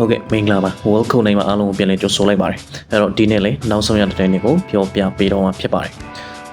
ဟုတ်ကဲ့မင်္ဂလာပါ World Cup နိုင်မှာအားလုံးကိုပြန်လည်ကြိုဆိုလိုက်ပါတယ်အဲ့တော့ဒီနေ့လေနောက်ဆုံးရတဲ့တင်တွေကိုပြောပြပေးတော့မှာဖြစ်ပါတယ်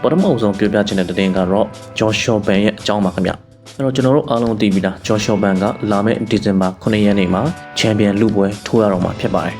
ပထမအဆုံးပြောပြချင်တဲ့တင်ကတော့ Joshua Ban ရဲ့အကြောင်းပါခင်ဗျအဲ့တော့ကျွန်တော်တို့အားလုံးသိပြီလား Joshua Ban ကလာမယ့်ဒီဇင်ဘာ9ရက်နေ့မှာချန်ပီယံလူပွဲထိုးရတော့မှာဖြစ်ပါတယ်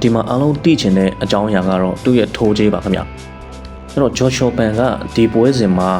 ဒီမှာအားလုံးသိချင်တဲ့အကြောင်းအရာကတော့သူ့ရဲ့ထိုးကြေးပါခင်ဗျအဲ့တော့ Joshua Ban ကဒီပွဲစဉ်မှာ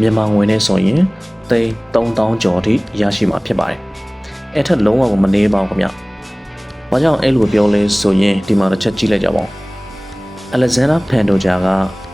မြန်မာငွေနဲ့ဆိုရင်သိန်း3000ကျော်ထိရရှိမှာဖြစ်ပါတယ်အဲ့ထက်လုံးဝကိုမနေပါဘူးခင်ဗျ။ ဘာကြောင့်အဲ့လိုပြောလဲဆိုရင်ဒီမှာတစ်ချက်ကြည့်လိုက်ကြပါဦး။ Alexander Pantoja က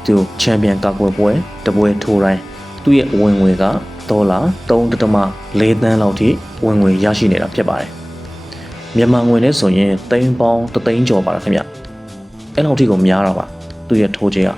သူချန်ပီယံကာကွယ်ပွဲတပွဲထိုးတိုင်းသူ့ရဲ့ဝင်ငွေကဒေါ်လာ3.4သန်းလောက်ထိဝင်ငွေရရှိနေတာဖြစ်ပါတယ်။မြန်မာငွေနဲ့ဆိုရင်သိန်းပေါင်း3သိန်းကျော်ပါလားခင်ဗျ။အဲ့လောက်ထိကိုများတော့ပါသူ့ရဲ့ထိုးခြင်းက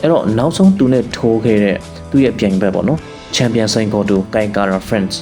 အဲ့တော့နောက်ဆုံးသူနဲ့ထိုးခဲ့တဲ့သူ့ရဲ့ပြိုင်ဘက်ပေါ့နော်ချန်ပီယံဆိုင်ကောတူကိုင်ကာရာ Friends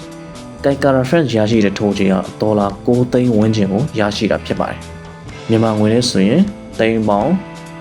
တိုင်ကာရာဖရန့်ရရှိတဲ့ထိုးချေကဒေါ်လာ6သိန်းဝန်းကျင်ကိုရရှိတာဖြစ်ပါတယ်။မြန်မာငွေနဲ့ဆိုရင်သိန်းပေါင်း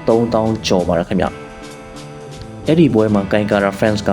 3000ကျော်ပါရခင်ဗျ။အဲ့ဒီပွဲမှာကိုင်ကာရာဖရန့်က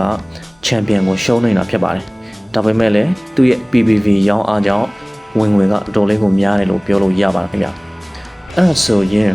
ချန်ပီယံကိုရှုံးနေတာဖြစ်ပါတယ်။ဒါပေမဲ့လည်းသူ့ရဲ့ PPV ရောင်းအားကြောင့်ဝင်ငွေကအတော်လေးကိုများတယ်လို့ပြောလို့ရပါတယ်ခင်ဗျ။အဲ့ဒါဆိုရင်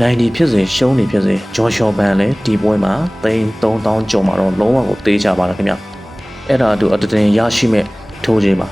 90ဖြစ်စေရှုံးနေဖြစ်စေဂျော်ရှော်ဘန်လည်းဒီပွဲမှာသိန်း3000ကျော်မှာတော့လုံးဝကိုသေးကြပါလားခင်ဗျ။အဲ့ဒါအတူအတတင်ရရှိမဲ့ ထိုးခြင်းပါ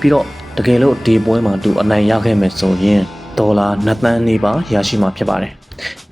ပြီးတော့တကယ်လို့ဒီပွဲမှာသူအနိုင်ရခဲ့မယ်ဆိုရင်ဒေါ်လာ2သန်းနေပါရရှိမှာဖြစ်ပါတယ်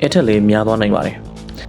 အဲ့ထက်လေးများသွားနိုင်ပါတယ်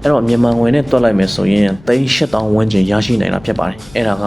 အဲ့တော့မြန်မာငွေနဲ့တွက်လိုက်မယ်ဆိုရင်38000ဝန်းကျင်ရရှိနိုင်တာဖြစ်ပါတယ်အဲ့ဒါက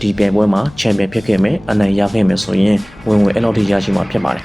ဒီပြိုင်ပွဲမှာချန်ပီယံဖြစ်ခဲ့မယ်အနိုင်ရခဲ့မယ်ဆိုရင်ဝင်ဝင်အဲ့လောက်ထိရရှိမှာဖြစ်ပါတယ်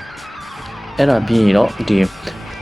အဲ့ဒါပြီးရင်တော့ဒီ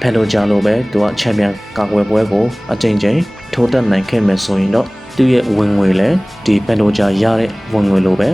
ဖန်တိုဂျာလိုပဲသူကချန်ပီယံကာကွယ်ပွဲကိုအကြိမ်ကြိမ်ထိုးတက်နိုင်ခဲ့မယ်ဆိုရင်တော့သူ့ရဲ့ဝင်ငွေလည်းဒီဖန်တိုဂျာရတဲ့ဝင်ငွေလိုပဲ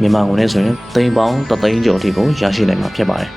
မြန်မာငွေနဲ့ဆိုရင်သိန်းပေါင်း3သိန်းကျော်အထိကိုရရှိနိုင်မှာဖြစ်ပါတယ်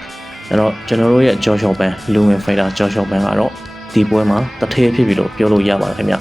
။အဲ့တော့ကျွန်တော်တို့ရဲ့ကြော်ရှော့ပန်လူငယ်ဖိုင်တာကြော်ရှော့ပန်ကတော့ဒီပွဲမှာတထဲဖြစ်ပြီလို့ပြောလို့ရပါတယ်ခင်ဗျ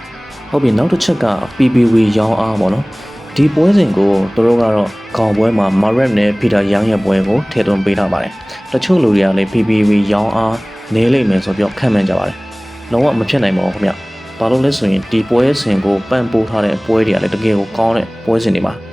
။ဟုတ်ပြီနောက်တစ်ချက်က PPV ရောင်းအားပေါ့နော်။ဒီပွဲစဉ်ကိုတို့ကတော့ခေါင်ပွဲမှာ Maret နဲ့ Peter Yang ရဲ့ပွဲကိုထည့်သွင်းပေးထားပါတယ်။တချို့လူတွေကလည်း PPV ရောင်းအားနေလိမ့်မယ်ဆိုပြီးခန့်မှန်းကြပါတယ်။လုံးဝမဖြစ်နိုင်ပါဘူးခင်ဗျ။ဘာလို့လဲဆိုရင်ဒီပွဲစဉ်ကိုပန့်ပိုးထားတဲ့ပွဲတွေကလည်းတကယ်ကိုကောင်းတဲ့ပွဲစဉ်တွေပါ။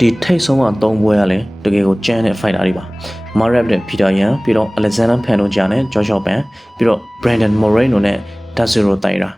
ဒီထိတ်ဆုံးက၃ပွဲရလဲတကယ်ကိုကျန်းတဲ့ fighter တွေပါ။ Marab နဲ့ Peter Yan ပြီးတော့ Alexander Pantoja နဲ့ Joshua Ban ပြီးတော့ Brandon Moreno နဲ့ Tatsuro Taira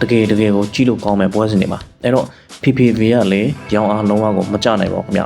တကယ်တကယ်ကိုကြည့်လို့ကောင်းမဲ့ပွဲစဉ်တွေပါ။အဲ့တော့ PPV ကလေရောင်းအားလုံးဝကိုမကြနိုင်ပါဘူးခင်ဗျ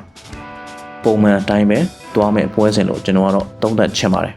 ။ပုံမှန်အတိုင်းပဲသွားမဲ့ပွဲစဉ်လို့ကျွန်တော်ကတော့သုံးသပ်ချင်ပါတယ်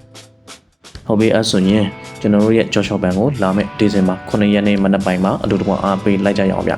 ။ဟုတ်ပြီအဲ့ဆိုရင်ကျွန်တော်တို့ရဲ့ Joshua Ban ကိုလာမယ့်ဒီဇင်ဘာ9ရက်နေ့မနက်ပိုင်းမှာအတူတကွအားပေးလိုက်ကြရအောင်ဗျ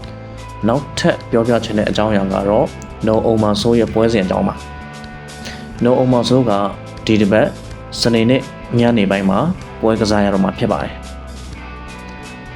။နောက်ထပ်ပြောပြချင်တဲ့အကြောင်းအရာကတော့ No Oma So ရဲ့ပွဲစဉ်အကြောင်းပါ No Oma So ကဒီတစ်ပတ်စနေနေ့ညနေပိုင်းမှာပွဲကစားရတော့မှာဖြစ်ပါတယ်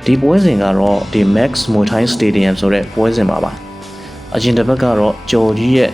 ဒီပွဲစဉ်ကတော့ဒီ Max Muay Stadium ဆိုတဲ့ပွဲစဉ်ပါပါအရင်တစ်ပတ်ကတော့ဂျော်ကြီးရဲ့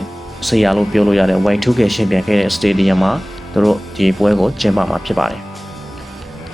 ဆရာလို့ပြောလို့ရတဲ့ Y2K ရှင်ပြန်ခဲ့တဲ့ stadium မှာသူတို့ဒီပွဲကိုကျင်းပမှာဖြစ်ပါတယ်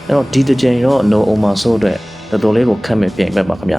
အဲ့တော့ဒီတစ်ကြိမ်တော့ No Oma So အတွက်တော်တော်လေးကိုခက်မဲ့ပြင်ပဲပါခင်ဗျ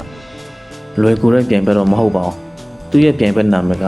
လွယ်ကူတဲ့ပြင်ပဲတော့မဟုတ်ပါဘူး သူ့ရဲ့ပြိုင်ဘက်နာမည်က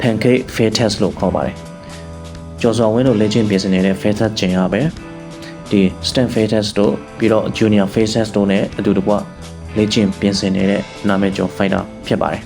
Pancake Fair Test လို့ခေါ်ပါတယ်။ကျော်စွာဝင်းတို့လေ့ကျင့်ပြင်ဆင်နေတဲ့ Fair Test ကျင်ရပဲဒီ Stand Fair Test တို့ပြီးတော့ Junior Fair Test တို့နဲ့အတူတကွလေ့ကျင့်ပြင်ဆင်နေတဲ့နာမည်ကျော် fighter ဖြစ်ပါတယ်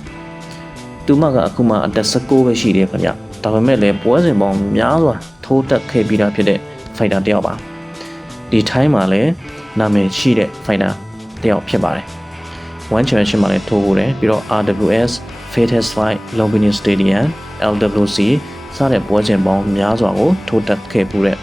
။သူမကအခုမှအသက်16ပဲရှိသေးခင်ဗျ။ဒါပေမဲ့လည်းပွဲစဉ်ပေါင်းများစွာထိုးတက်ခဲ့ပြီးသားဖြစ်တဲ့ fighter တယောက်ပါ။ဒီထိုင်းမှာလည်းနာမည်ရှိတဲ့ fighter တယောက်ဖြစ်ပါတယ်။ One Championship မှာလည်းထိုးဖို့တယ်ပြီးတော့ RWS Fairtest Fight Lumpini Stadium LWC စတဲ့ပွဲစဉ်ပေါင်းများစွာကိုထိုးတက်ခဲ့ပူတဲ့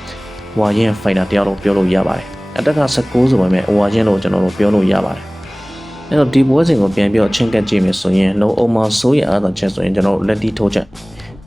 ဝါရင်ဖိုင်တာတယောက်လို့ပြောလို့ရပါတယ်။အတက်က16ဆိုပေမဲ့ဝါရင်လို့ကျွန်တော်တို့ပြောလို့ရပါတယ်။အဲ့တော့ဒီပွဲစဉ်ကိုပြန်ပြီးတော့ချင်းကပ်ကြည့်မယ်ဆိုရင် No Oma ဆိုရဲ့အားသာချက်ဆိုရင်ကျွန်တော်တို့လက်တီထိုးချက်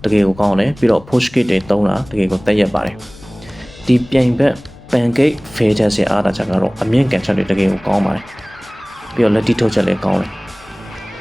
တကယ်ကိုကောင်းတယ်ပြီးတော့ push kick တွေတုံးတာတကယ်ကိုတက်ရက်ပါတယ်။ဒီပြိုင်ဘက် pancake fairtest ရဲ့အားသာချက်ကတော့အမြင့်ကန်ချက်တွေတကယ်ကိုကောင်းပါတယ်။ပြီးတော့လက်တီထိုးချက်လည်းကောင်းတယ်။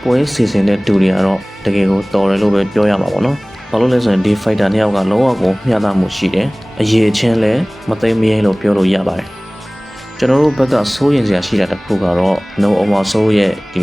ပွဲစီစဉ်တဲ့တူတွေကတော့တကယ်ကိုတော်တယ်လို့ပဲပြောရမှာပေါ့နော်။ဘာလို့လဲဆိုရင်ဒီ fighter နှစ်ယောက်ကလုံးဝကိုမျှတမှုရှိတယ်။အရေးချင်းလည်းမသိမရဲလို့ပြောလို့ရပါတယ်။ကျွန်တော်တို့ဘက်ကစိုးရင်စရာရှိတာတစ်ခုကတော့ no over soul ရဲ့ဒီ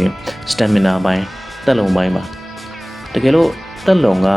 stamina ဘိုင်းတက်လုံဘိုင်းပါ။တကယ်လို့တက်လုံက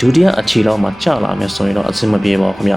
ဒုတိယအခြေလောက်မှာကျလာမယ်ဆိုရင်တော့အဆင်မပြေပါဘူးခင်ဗျ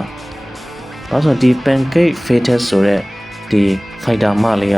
။ဒါဆိုဒီ pancake fated ဆိုတဲ့ဒီ fighter မလေးက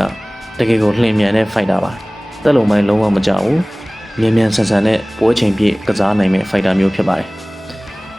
တကယ်ကိုလှင်မြန်တဲ့ fighter ပါ။ တက်လုံပိုင်းလုံးဝမကြဘူး။မြန်မြန်ဆန်ဆန်နဲ့ပွဲချိန်ပြည့်ကစားနိုင်မဲ့ဖိုက်တာမျိုးဖြစ်ပါတယ်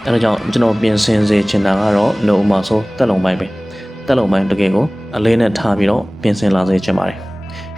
အဲဒါကြောင့်ကျွန်တော်ပြင်ဆင်စေချင်တာကတော့နိုအမဆိုတက်လုံပိုင်းပဲတက်လုံပိုင်းတကယ်ကိုအလေးနဲ့ထားပြီးတော့ပြင်ဆင်လာစေချင်ပါတယ်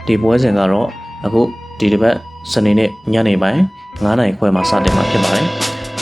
ဒီပွဲစဉ်ကတော့အခုဒီတစ်ပတ်စနေနေ့ညနေပိုင်း9နာရီခွဲမှာစတင်မှာဖြစ်ပါတယ်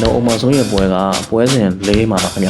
နိုအမဆိုရဲ့ပွဲကပွဲစဉ်၄မှာပါခင်ဗျ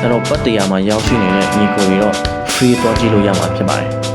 အဲ့တော့ပတ်တရားမှာရောက်ရှိနေတဲ့ညီကိုတွေတော့ free တော့ကြည့်လို့ရမှာဖြစ်ပါတယ်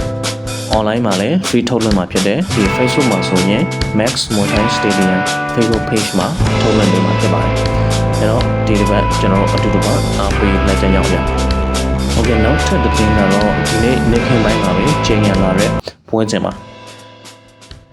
online မှာလည်း free ထုတ်လွှင့်မှာဖြစ်တယ်ဒီ Facebook မှာဆိုရင် Max Mountain Stadium Facebook page မှာထုတ်လွှင့်နေမှာဖြစ်ပါတယ်အဲ့တော့ဒီတစ်ပတ်ကျွန်တော်တို့အတူတူပါအားပေးလိုက်ကြရအောင်ဗျ။ Okay နောက်ထပ်တစ်တင်းကတော့ဒီနေ့နေ့ခင်းပိုင်းမှာပဲချိန်ရလာတဲ့ပွဲစဉ်မှာ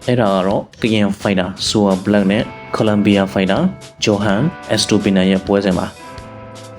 အဲ့ဒါကတော့ Kian Fighter Sua Black နဲ့ Columbia Fighter Johan Estupinian ရဲ့ပွဲစဉ်မှာ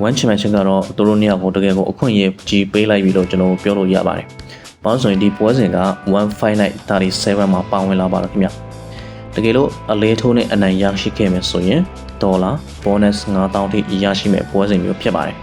one championship ကတော့သူတို့နှစ်ယောက်ကိုတကယ်ကိုအခွင့်အရေးကြီးပေးလိုက်ပြီလို့ကျွန်တော်ပြောလို့ရပါတယ်။ ဘာလို့ဆိုရင်ဒီပွဲစဉ်က15937မှာပါဝင်လာပါတယ်ခင်ဗျ။တကယ်လို့အလေးထိုးနဲ့အနိုင်ရရှိခဲ့မယ်ဆိုရင်ဒေါ်လာ bonus 9000ထိရရှိမဲ့ပွဲစဉ်မျိုးဖြစ်ပါတယ်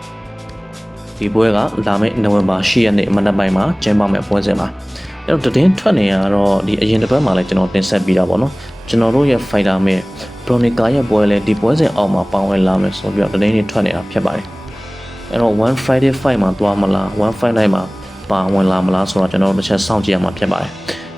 ။ဒီပွဲကလာမယ့်နိုဝင်ဘာ10ရက်နေ့မနက်ပိုင်းမှာကျင်းပမယ့်ပွဲစဉ်ပါ။အဲ့တော့တည်င်းထွက်နေရတော့ဒီအရင်တစ်ပတ်မှာလည်းကျွန်တော်တင်ဆက်ပြီးတာပေါ့နော်။ကျွန်တော်တို့ရဲ့ fighter မဲ့ Bronica ရဲ့ပွဲလည်းဒီပွဲစဉ်အောက်မှာပါဝင်လာမယ်ဆိုပြီးတော့တည်င်းထွက်နေတာဖြစ်ပါတယ်။အဲ့တော့ one friday fight မှာသွားမလား one fight night မှာ ပါဝင်လာမလားဆိုတော့ကျွန်တော်တို့တစ်ချက်စောင့်ကြည့်ရမှာဖြစ်ပါတယ်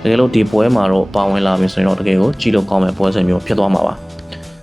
တကယ်လို့ဒီပွဲမှာတော့ပါဝင်လာပြီဆိုရင်တော့တကယ်ကိုကြည့်လို့ကောင်းမဲ့ပွဲစဉ်မျိုးဖြစ်သွားမှာပါ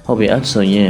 ဟုတ်ပြီအဲ့ဆိုရင်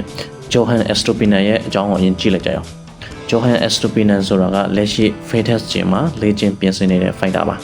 Johan Estopinian ရဲ့အကြောင်းကိုအရင်ကြည့်လိုက်ကြရအောင် Johan Estopinian ဆိုတာကလက်ရှိ Fighters Gym မှာလေ့ကျင့်ပြင်ဆင်နေတဲ့ fighter ပါ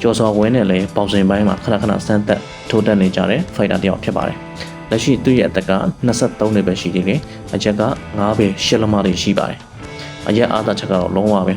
ကျော်စော်ဝင်းနဲ့လည်းပေါင်စင်ပိုင်းမှာခဏခဏစမ်းသက်ထိုးတက်နေကြတဲ့ fighter တစ်ယောက်ဖြစ်ပါတယ်လက်ရှိသူ့ရဲ့အသက်က23နှစ်ပဲရှိသေးတယ်အချက်က9ပေ10လမတွေရှိပါတယ်အရက်အားသာချက်ကတော့လုံးဝပဲ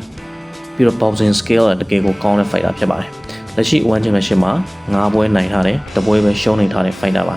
ပြီးတော့ boxing skill ကတကယ်ကိုကောင်းတဲ့ fighter ဖြစ်ပါတယ်လက်ရှိ one championship မှာ9ပွဲနိုင်ထားတယ်တပွဲပဲရှုံးနေထားတဲ့ fighter ပါ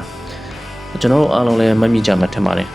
ကျွန်တော်တို့အားလုံးလည်းမမြင်ကြမှာထင်ပါတယ်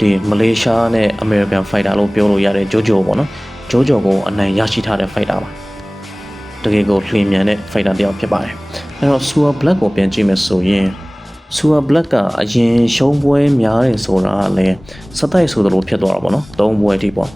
ဒီမလေးရှားနဲ့ American fighter လို့ပြောလို့ရတဲ့ဂျိုဂျိုပေါ့နော်ဂျိုဂျိုကိုအနိုင်ရရှိထားတဲ့ fighter ပါတကယ်ကိုလှင်မြန်တဲ့ fighter တစ်ယောက်ဖြစ်ပါတယ်အဲ့တော့ Super Black ကိုပြန်ကြည့်မယ်ဆိုရင် Super Black ကအရင်ရှုံးပွဲများတယ်ဆိုတာကလည်းစတိုက်ဆိုသလိုဖြစ်သွားတာပေါ့နော်၃ပွဲအထိပေါ့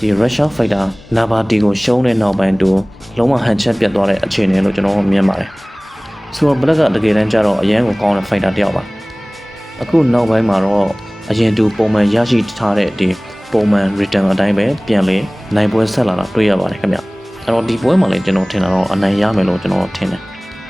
ဒီ Russia Fighter Navati ကိုရှုံးတဲ့နောက်ပိုင်းတူလုံးဝဟန်ချက်ပြတ်သွားတဲ့အခြေအနေလို့ကျွန်တော်မြင်ပါတယ်။ Super Black ကတကယ်တမ်းကျတော့အရန်ကိုကောင်းတဲ့ fighter တစ်ယောက်ပါ။အခုနောက်ပိုင်းမှာတော့အရင်တူပုံမှန်ရရှိထားတဲ့ဒီပုံမှန် return အတိုင်းပဲပြန်လေနိုင်ပွဲဆက်လာတာတွေ့ရပါတယ်ခင်ဗျ။အဲ့တော့ဒီပွဲမှာလည်းကျွန်တော်ထင်တာတော့အနိုင်ရမယ်လို့ကျွန်တော်ထင်တယ်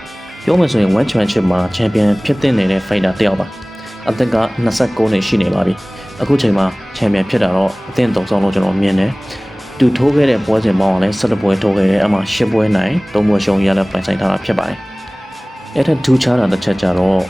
။ပြောမယ်ဆိုရင် One Championship မှာ Champion ဖြစ်တဲ့နေတဲ့ fighter တစ်ယောက်ပါ။အသက်က29နှစ်ရှိနေပါပြီ။ အခုချိန်မှာ Champion ဖြစ်တာတော့အသင့်တုံဆောင်လို့ကျွန်တော်မြင်တယ်။သူထိုးခဲ့တဲ့ပွဲစဉ်ပေါင်းကလည်း17ပွဲထိုးခဲ့တယ်အမှ10ပွဲနိုင်3ပွဲရှုံးရတဲ့ပိုင်ဆိုင်ထားတာဖြစ်ပါတယ်။အဲ့ထက်ဒူးချတာတစ်ချက်ကြတော့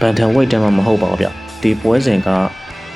ဘန်တန်ဝိတ်တန်းမှာမဟုတ်ပါဘူးဗျ။ဒီပွဲစဉ်က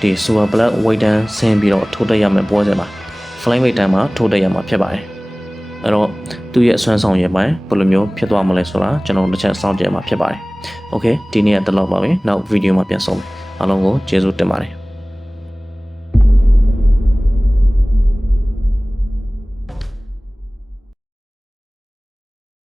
ဒီ Super Black ဝိတ်တန်းဆင်းပြီးတော့ထိုးတက်ရမယ့်ပွဲစဉ်ပါ။ Flame ဝိတ်တန်းမှာထိုးတက်ရမှာဖြစ်ပါတယ်။အဲ့တော့သူ့ရဲ့အစွမ်းဆောင်ရည်ပိုင်းဘယ်လိုမျိုးဖြစ်သွားမလဲဆိုတာကျွန်တော်တစ်ချက်စောင့်ကြည့်မှာဖြစ်ပါတယ်။ Okay ဒီနေ့ကတလောက်ပါပဲ။နောက်ဗီဒီယိုမှာပြန်ဆုံမယ်။အားလုံးကိုကျေးဇူးတင်ပါတယ်